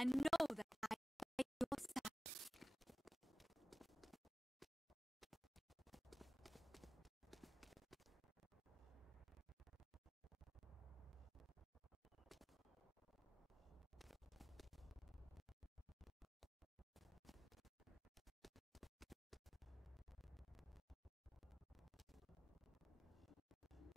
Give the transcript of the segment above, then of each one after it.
I know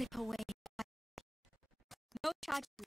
slip away. No tragedy.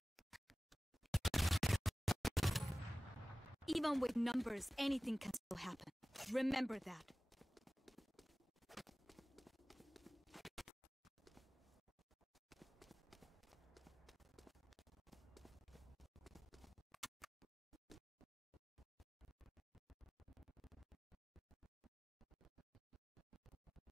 Even with numbers, anything can still happen. Remember that.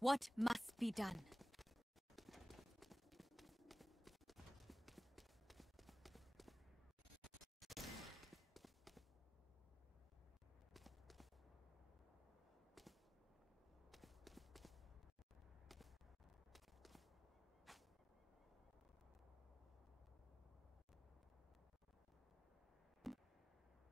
What must be done.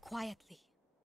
Quietly.